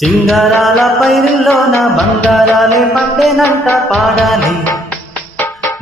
సింగారాల పైరుల్లోన బంగారాలే పండేనంట పాడాలి.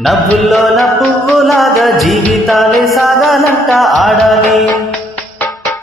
నవ్వుల్లోన పువ్వులాగా జీవితాలే సాగాలంట ఆడాలి.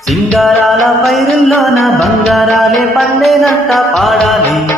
సింగారాల పైరుల్లోన బంగారాలే పండేనంట పాడాలి.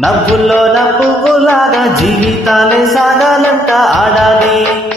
నవ్వుల్లోన పువ్వులాగా జీవితాలే సాగాలంట ఆడాలి.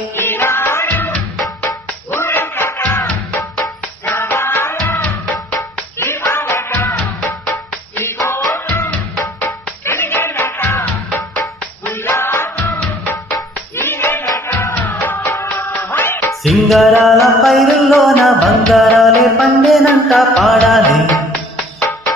సింగారాల పైరుల్లోన బంగారాలే పండేనంట పాడాలి.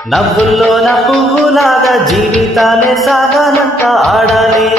నవ్వుల్లోన పువ్వులాగా జీవితాలే సాగాలంట ఆడాలి.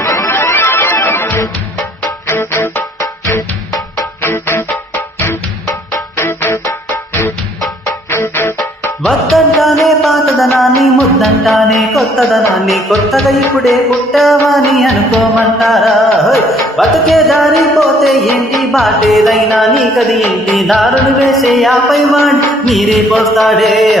వద్దంటానే పాతదనాన్ని ముద్దంటానే కొత్తదనాన్ని కొత్తగా ఇప్పుడే పుట్టావని అనుకోమంటారా? హోయ్! బతుకే దారి పోతే ఏంటి బాటేదైనా? నీకది ఏంటి? దారులు వేసే యాపై వాణ్ నీరే పోస్తాడే.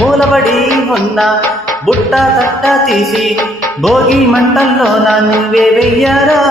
మూలబడి ఉన్న బుట్ట తట్ట తీసి భోగి మంటల్లో నువ్వే వెయ్యారా?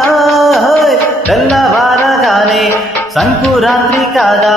తెల్లవారగానే సంకురాత్రి కాదా?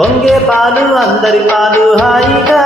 వంగే పాలు అందరి పాలు హాయిగా.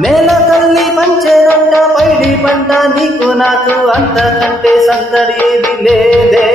నేల తల్లి పంచేనంట పైడి పంట నీకు నాకు అంతకంటే సందడి ఏది లేదే.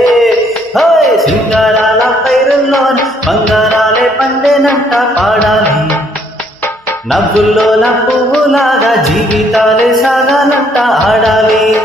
హోయ్ సింగారాల పైరుల్లో బంగారాలే పండేనంట పాడాలి. నవ్వుల్లోన పువ్వులాగా జీవితాలే సాగాలంట ఆడాలి.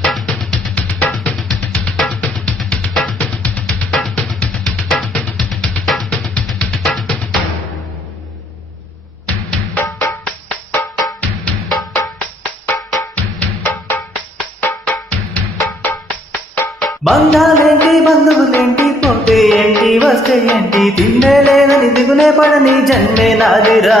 బంధాలేంటి బంధువులేంటి పోతే ఏంటి వస్తే ఏంటి తిండే లేదని దిగునే పడని జన్మే నాదిరా.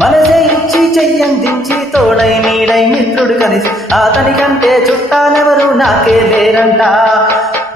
మనసే ఇచ్చి చెయ్యందించి తోడై నీడై మిత్రుడు కలిసి అతని కంటే చుట్టాలెవరు నాకే లేరంట.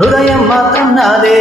హృదయం మాత్రం నాదే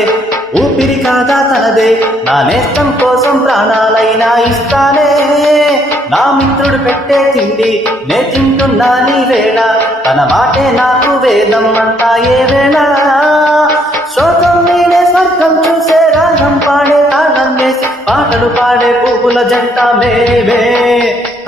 ఊపిరి కాదా తనదే నా నేస్తం కోసం ప్రాణాలైనా ఇస్తానే. నా మిత్రుడు పెట్టే తిండి నే తింటున్నా నీ వేళ. తన మాటే నాకు వేదం అంటా ఏ వేళ. శోకం నేనే స్వర్గం చూసే రాగం పాడే తాళం వేసి పాటలు పాడే పువ్వుల జంట మేమే.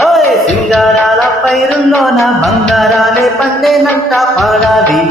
ఓయ్ సింగారాల పైరుల్లోన బంగారాలే పండేనంట పాడాలి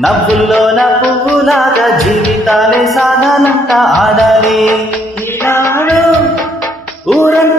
నవ్వుల్లోన పువ్వులాగా జీవితాలే సాగాలంట ఆడాలి.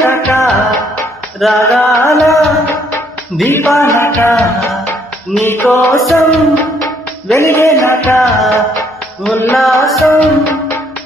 ఊరంతట రాగాల దీపానట నీకోసం వెలిగేనట ఉల్లాసం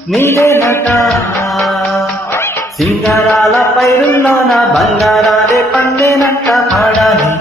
నీదేనట సింగారాల పైరుల్లోన బంగారాలే పండేనట్ట పాడాలి.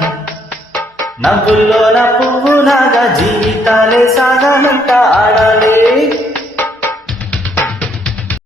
నవ్వుల్లోన పువ్వులాగా జీవితాలే సాగానంట ఆడాలి.